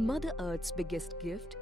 Mother Earth's biggest gift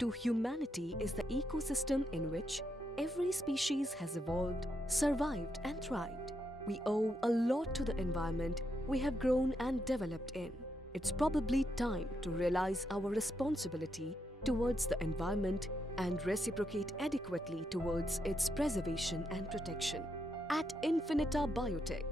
to humanity is the ecosystem in which every species has evolved, survived, and thrived. We owe a lot to the environment we have grown and developed in. It's probably time to realize our responsibility towards the environment and reciprocate adequately towards its preservation and protection. At Infinita Biotech,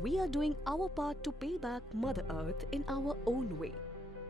we are doing our part to pay back Mother Earth in our own way.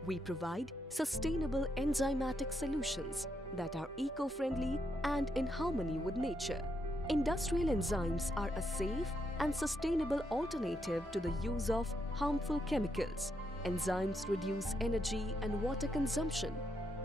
We provide sustainable enzymatic solutions that are eco friendly and in harmony with nature. Industrial enzymes are a safe and sustainable alternative to the use of harmful chemicals. Enzymes reduce energy and water consumption,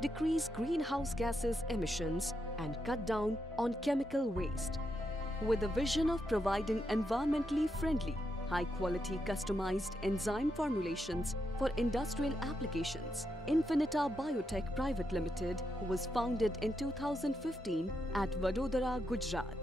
decrease greenhouse gases emissions, and cut down on chemical waste. With the vision of providing environmentally friendly, high quality customized enzyme formulations for industrial applications, Infinita Biotech Private Limited was founded in 2015 at Vadodara, Gujarat.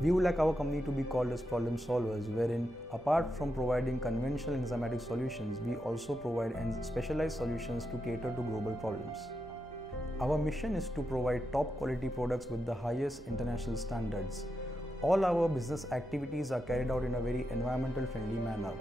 We would like our company to be called as problem solvers, wherein apart from providing conventional enzymatic solutions, we also provide specialized solutions to cater to global problems. Our mission is to provide top quality products with the highest international standards. All our business activities are carried out in a very environmental friendly manner.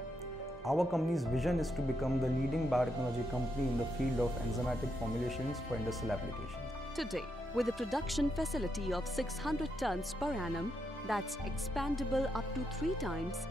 Our company's vision is to become the leading biotechnology company in the field of enzymatic formulations for industrial applications. Today, with a production facility of 600 tons per annum that's expandable up to three times,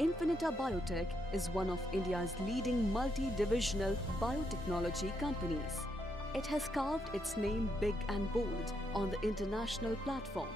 Infinita Biotech is one of India's leading multi-divisional biotechnology companies. It has carved its name big and bold on the international platform,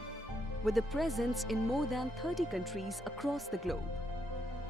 with a presence in more than 30 countries across the globe.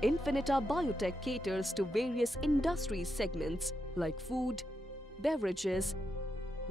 Infinita Biotech caters to various industry segments like food, beverages,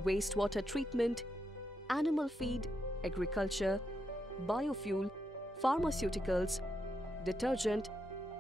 wastewater treatment, animal feed, agriculture, biofuel, pharmaceuticals, detergent,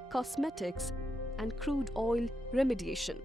cosmetics, and crude oil remediation.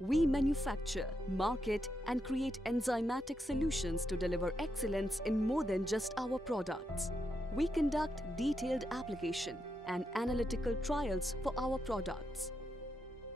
We manufacture, market, and create enzymatic solutions to deliver excellence in more than just our products. We conduct detailed application and analytical trials for our products.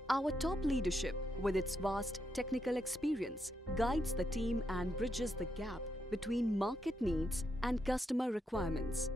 Our top leadership, with its vast technical experience, guides the team and bridges the gap between market needs and customer requirements.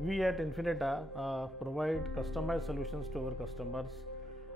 We at Infinita uh, provide customized solutions to our customers.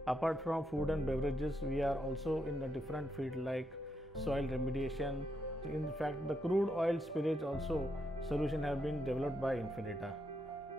Apart from food and beverages, we are also in a different field like soil remediation. In fact, the crude oil spillage also solution have been developed by Infinita.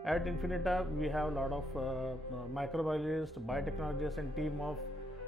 At Infinita, we have a lot of uh, uh, microbiologists, biotechnologists, and team of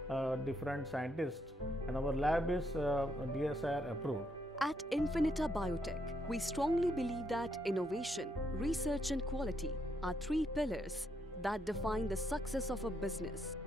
uh, different scientists, and our lab is uh, DSIR approved. At Infinita Biotech, we strongly believe that innovation, research, and quality are three pillars that define the success of a business.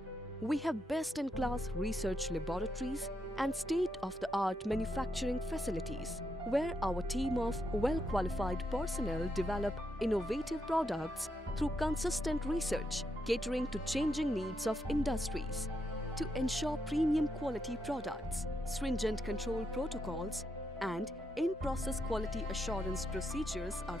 We have best in class research laboratories and state of the art manufacturing facilities where our team of well qualified personnel develop innovative products through consistent research catering to changing needs of industries. To ensure premium quality products, stringent control protocols, and in-process quality assurance procedures are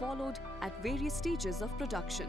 followed at various stages of production.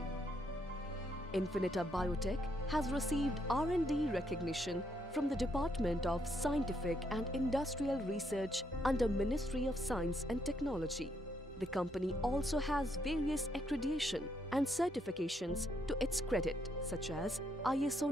Infinita Biotech has received R&D recognition from the Department of Scientific and Industrial Research under Ministry of Science and Technology. The company also has various accreditation and certifications to its credit such as ISO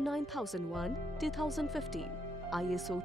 9001-2015, ISO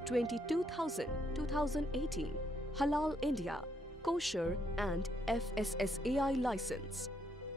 22000-2018, Halal India, Kosher and FSSAI license.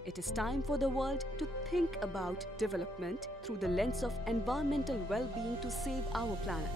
It is time for the world to think about development through the lens of environmental well-being to save our planet.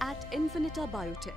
At Infinita Biotech,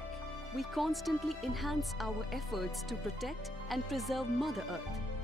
we constantly enhance our efforts to protect and preserve Mother Earth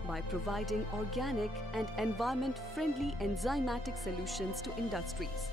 by providing organic and environment-friendly enzymatic solutions to industries.